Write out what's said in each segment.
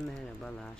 Merhabalar.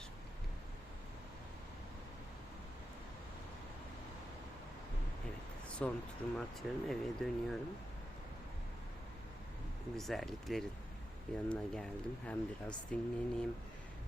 Evet, son turumu atıyorum, eve dönüyorum. Güzelliklerin yanına geldim. Hem biraz dinleneyim,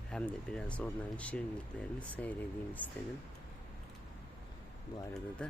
hem de biraz onların şirinliklerini seyredeyim istedim. Bu arada da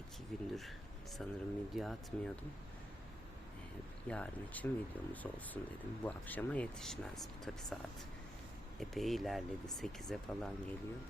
iki gündür sanırım video atmıyordum. Yarın için videomuz olsun dedim. Bu akşama yetişmez. Bu tabi saat epey ilerledi. 8'e falan geliyor.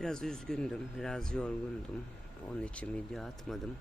Biraz üzgündüm. Biraz yorgundum. Onun için video atmadım.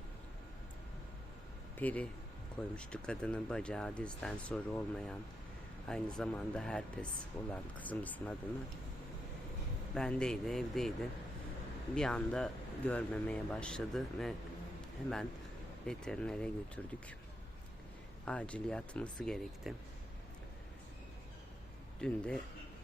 Peri koymuştuk adını bacağı dizden sonra olmayan aynı zamanda herpes olan kızımızın adını. Bendeydi, evdeydi. Bir anda görmemeye başladı ve hemen veterinere götürdük. Acil yatması gerekti. Dün de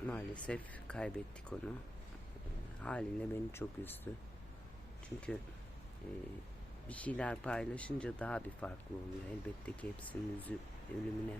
maalesef kaybettik onu. Haliyle beni çok üzdü. Çünkü e, bir şeyler paylaşınca daha bir farklı oluyor. Elbette ki hepsinin ölümüne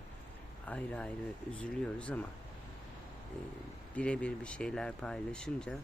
ayrı ayrı üzülüyoruz ama e, birebir bir şeyler paylaşınca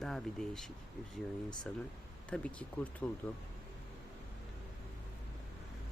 daha bir değişik üzüyor insanı. Tabii ki kurtuldu.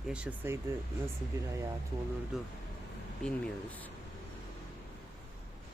Yaşasaydı nasıl bir hayatı olurdu bilmiyoruz.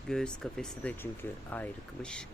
Göğüs kafesi de çünkü ayrıkmış.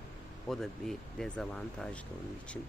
O da bir dezavantajdı onun için.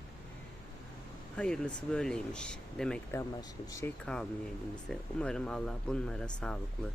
Hayırlısı böyleymiş demekten başka bir şey kalmıyor elimize. Umarım Allah bunlara sağlıklı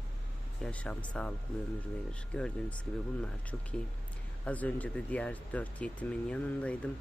yaşam, sağlıklı ömür verir. Gördüğünüz gibi bunlar çok iyi. Az önce de diğer dört yetimin yanındaydım.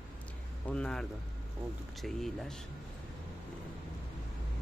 Onlar da oldukça iyiler.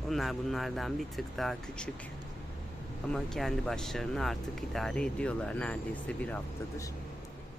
Onlar bunlardan bir tık daha küçük. Ama kendi başlarını artık idare ediyorlar. Neredeyse bir haftadır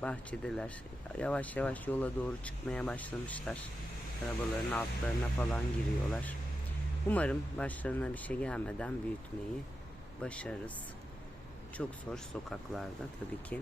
bahçedeler. Yavaş yavaş yola doğru çıkmaya başlamışlar. Arabaların altlarına falan giriyorlar. Umarım başlarına bir şey gelmeden büyütmeyi başarırız. Çok zor sokaklarda tabii ki.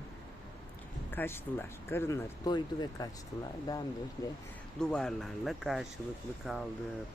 Kaçtılar. Karınları doydu ve kaçtılar. Ben böyle duvarlarla karşılıklı kaldım.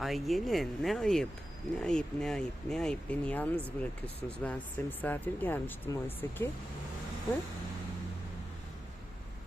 Ay gelin ne ayıp. Ne ayıp ne ayıp ne ayıp beni yalnız bırakıyorsunuz. Ben size misafir gelmiştim oysa ki. Hı?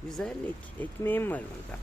Güzellik. Ekmeğim var orada.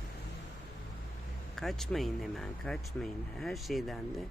Kaçmayın hemen kaçmayın. Her şeyden de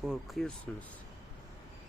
korkuyorsunuz.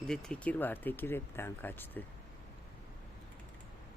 Bir de Tekir var. Tekir hepten kaçtı.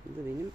Bu da benim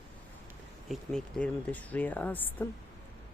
ekmeklerimi de şuraya astım.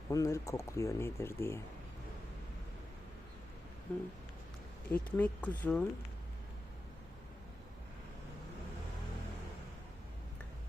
Onları kokluyor nedir diye. Ekmek kuzum.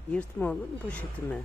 Yırtma oğlum poşetimi.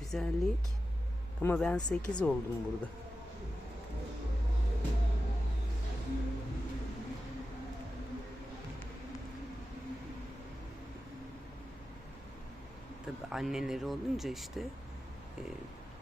Güzellik. Ama ben 8 oldum burada. Tabii anneleri olunca işte e,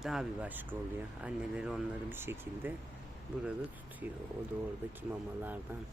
daha bir başka oluyor. Anneleri onları bir şekilde burada tutuyor. O da oradaki mamalardan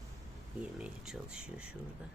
yemeye çalışıyor şurada.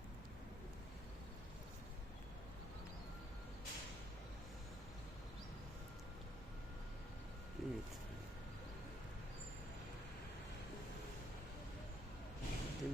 Evet.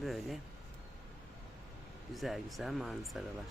Böyle güzel güzel manzaralar.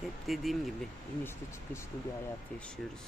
Hep dediğim gibi inişli çıkışlı bir hayat yaşıyoruz.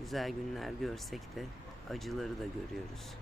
Güzel günler görsek de acıları da görüyoruz.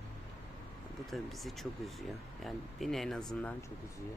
Bu tabii bizi çok üzüyor. Yani beni en azından çok üzüyor.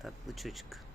Tatlı çocuk.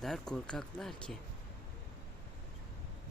Kadar korkaklar ki.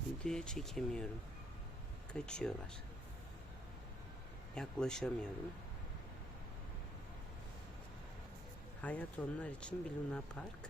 Videoya çekemiyorum. Kaçıyorlar. Yaklaşamıyorum. Hayat onlar için bir luna park.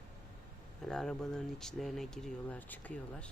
Böyle arabaların içlerine giriyorlar, çıkıyorlar.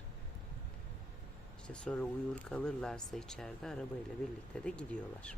İşte sonra uyur kalırlarsa içeride arabayla birlikte de gidiyorlar.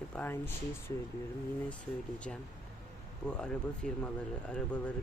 Hep aynı şeyi söylüyorum. Yine söyleyeceğim. Bu araba firmaları arabaları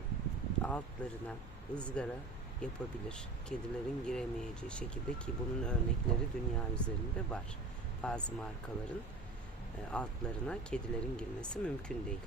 altlarına ızgara yapabilir. Kedilerin giremeyeceği şekilde ki bunun örnekleri dünya üzerinde var. Bazı markaların e, altlarına kedilerin girmesi mümkün değil.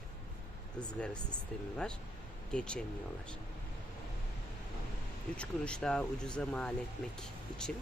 Izgara sistemi var. Geçemiyorlar. 3 kuruş daha ucuza mal etmek için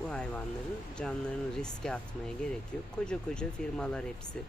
bu hayvanların canlarını riske atmaya gerek yok. Koca koca firmalar hepsi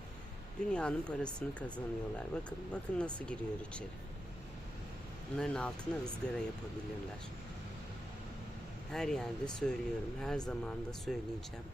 dünyanın parasını kazanıyorlar. Bakın bakın nasıl giriyor içeri. Bunların altına ızgara yapabilirler. Her yerde söylüyorum, her zaman da söyleyeceğim.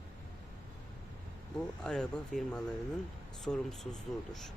Bu araba firmalarının sorumsuzluğudur.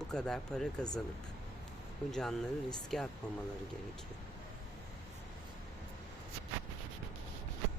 Bu kadar para kazanıp bu canları riske atmamaları gerekiyor.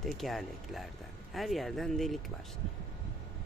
Tekerleklerden, her yerden delik var.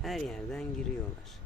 Her yerden giriyorlar.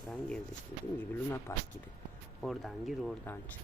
Buradan girdik dediğim gibi Luna Park gibi. Oradan gir oradan çık.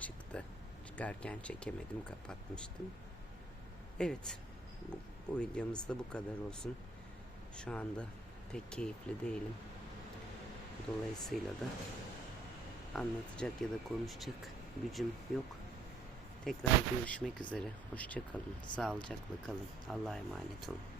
Çıktı. Çıkarken çekemedim kapatmıştım. Evet. Bu, bu videomuz da bu kadar olsun. Şu anda pek keyifli değilim. Dolayısıyla da anlatacak ya da konuşacak gücüm yok. Tekrar görüşmek üzere. Hoşçakalın. Sağlıcakla kalın. Allah'a emanet olun.